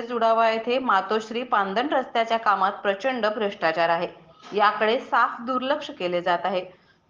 जुडावा येथे मातोश्री पांदण रस्त्याच्या कामात प्रचंड भ्रष्टाचार आहे. याकडे साफ दुर्लक्ष केले जात आहे.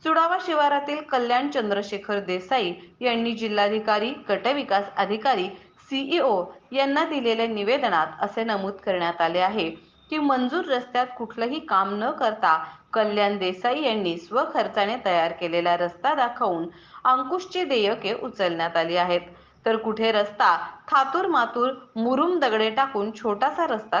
चुडावा शिवारातील कल्याण चंद्रशेखर देसाई यांनी जिल्हाधिकारी गटविकास अधिकारी सीईओ यांना दिलेल्या निवेदनात असे नमूद करण्यात आले आहे की मंजूर रस्त्यात कुठलंही काम न करता कल्याण देसाई यांनी स्वखर्चाने तयार केलेला रस्ता दाखवून अंकुशची देयके उचलण्यात आली आहेत. तर कुठे रस्ता थातूर मातूर मुरुम दगडे टाकून छोटासा रस्ता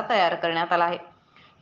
तयार करण्यात आला आहे.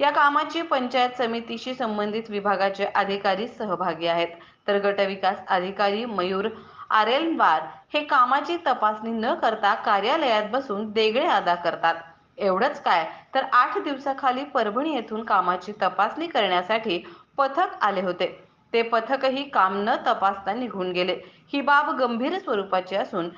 या कामाची पंचायत समितीशी संबंधित विभागाचे अधिकारी सहभागी आहेत. तर गटविकास अधिकारी मयूर आरेलवार हे कामाची तपासणी न करता कार्यालयात बसून देगळे अदा करतात. एवढंच काय तर आठ दिवसाखाली परभणी येथून कामाची तपासणी करण्यासाठी पथक आले होते. ते पथकही काम न तपासता निघून गेले. ही बाब गंभीर स्वरूपाची असून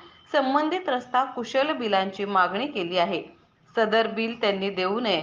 संबंधित रस्ता कुशल बिलांची मागणी केली आहे. सदर बिल त्यांनी देऊ नये.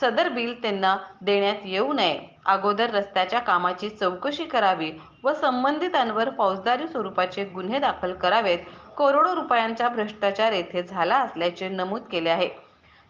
सदर बिल त्यांना देण्यात येऊ नये. अगोदर रस्त्याच्या कामाची चौकशी करावी व संबंधितांवर फौजदारी स्वरूपाचे गुन्हे दाखल करावेत. करोडो रुपयांचा भ्रष्टाचार येथे झाला असल्याचे नमूद केले आहे.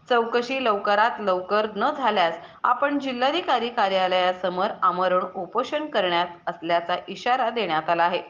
चौकशी लवकरात लवकर न झाल्यास आपण जिल्हाधिकारी कार्यालयासमोर आमरण उपोषण करण्यात असल्याचा इशारा देण्यात आला आहे.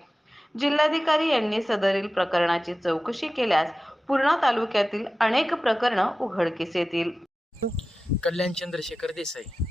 जिल्हाधिकारी यांनी सदरील प्रकरणाची चौकशी केल्यास पूर्णा तालुक्यातील अनेक प्रकरणं उघडकीस येतील. कल्याण चंद्रशेखर देसाई.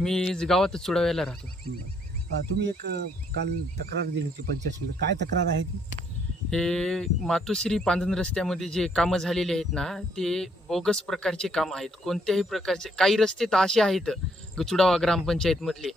मी ज- गावातच चुडाव्याला राहतो. अं, तुम्ही एक अं, काल तक्रार दिली होती पंचायत काय तक्रार आहे ती? हे मातोश्री पांधन रस्त्यामध्ये जे कामं झालेले आहेत ना ते बोगस प्रकारचे काम आहेत. कोणत्याही प्रकारचे काही रस्ते तर असे आहेत ग- चुडावा ग्रामपंचायतमधले.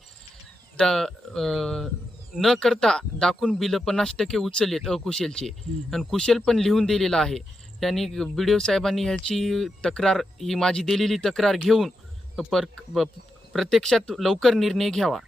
द अं, न करता दाखवून बिलं पन्नास टक्के उचललेत अकुशलचे. आणि कुशल पण लिहून दिलेलं आहे. त्यांनी बी डी ओ साहेबांनी ह्याची तक्रार ही माझी दिलेली तक्रार घेऊन पर प्रत्यक्षात लवकर निर्णय घ्यावा.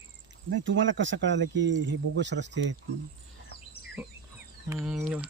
नाही तुम्हाला कसं कळालं की हे बोगस रस्ते आहेत?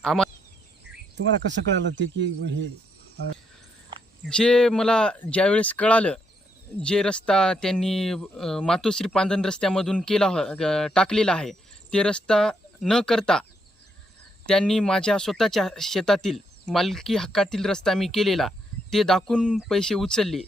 आम्हा तुम्हाला कसं कळालं ते की हे जे मला ज्यावेळेस कळालं जे रस्ता त्यांनी मातोश्री पांधन रस्त्यामधून केला टाकलेला आहे ते रस्ता न करता त्यांनी माझ्या स्वतःच्या शेतातील मालकी हक्कातील रस्ता मी केलेला ते दाखवून पैसे उचलले.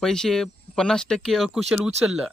पैसे पन्नास टक्के अकुशल उचललं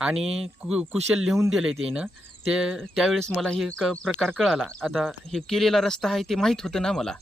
आणि कु कुशल लिहून दिले त्यानं. ते त्यावेळेस मला हे क प्रकार कळाला. आता हे केलेला रस्ता आहे ते माहीत होतं ना मला.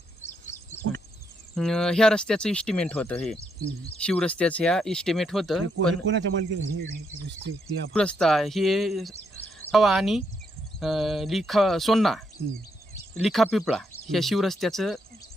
ह्या रस्त्याचं इस्टिमेट होतं हे. शिवरस्त्याचं ह्या इस्टिमेट होतं पण कोणाच्या रस्ता हे हवा आणि लिखा सोन्ना. लिखा पिपळा हम्म. शिवरस्त्याचं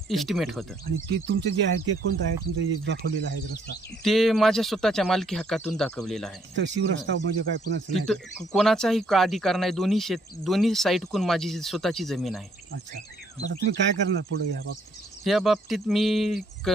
इस्टिमेट होतं. आणि ते तुमचं जे आहे ते कोणतं आहे? तुमचं जे दाखवलेलं आहे रस्ता? ते माझ्या स्वतःच्या मालकी हक्कातून दाखवलेलं आहे. तर शिवरस्ता म्हणजे काय? कोणाचं नाही तिथं कोणाचाही का अधिकार नाही? दोन्ही शेत दोन्ही साईडकून माझी स्वतःची जमीन आहे? अच्छा. आता तुम्ही काय करणार पुढे या बाबतीत? या बाबतीत मी क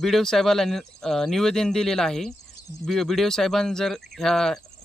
बी डी ओ साहेबाला नि अ, निवेदन दिलेलं आहे. बी बी डी ओ साहेबांनी जर ह्या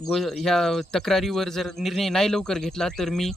गो ह्या तक्रारीवर जर निर्णय नाही लवकर घेतला तर मी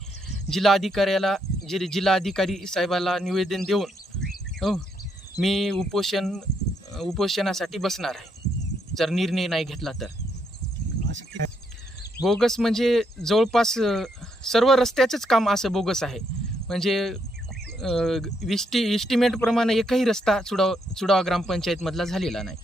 जिल्हा अधिकाऱ्याला जि जिल्हा अधिकारी साहेबाला निवेदन देऊन हो मी उपोषण उपोषणासाठी बसणार आहे. जर निर्णय नाही घेतला तर. असं बोगस म्हणजे जवळपास सर्व रस्त्याचंच काम असं बोगस आहे. म्हणजे इस्टी इस्टिमेटप्रमाणे एकही रस्ता चुडाव चुडावा ग्रामपंचायतमधला झालेला नाही.